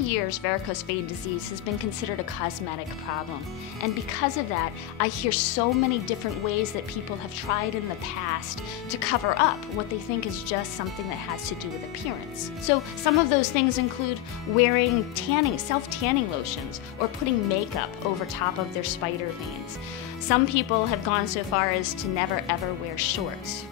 years, varicose vein disease has been considered a cosmetic problem. And because of that, I hear so many different ways that people have tried in the past to cover up what they think is just something that has to do with appearance. So some of those things include wearing tanning, self-tanning lotions, or putting makeup over top of their spider veins. Some people have gone so far as to never ever wear shorts.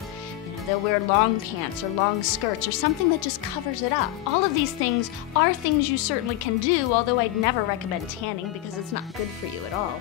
They'll wear long pants or long skirts or something that just covers it up. All of these things are things you certainly can do, although I'd never recommend tanning because it's not good for you at all.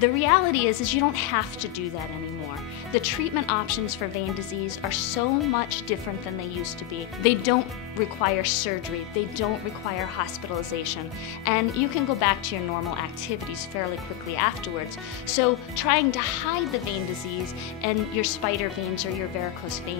The reality is, is you don't have to do that anymore. The treatment options for vein disease are so much different than they used to be. They don't require surgery, they don't require hospitalization, and you can go back to your normal activities fairly quickly afterwards. So trying to hide the vein disease and your spider veins or your varicose veins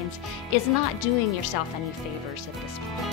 is not doing yourself any favors at this point.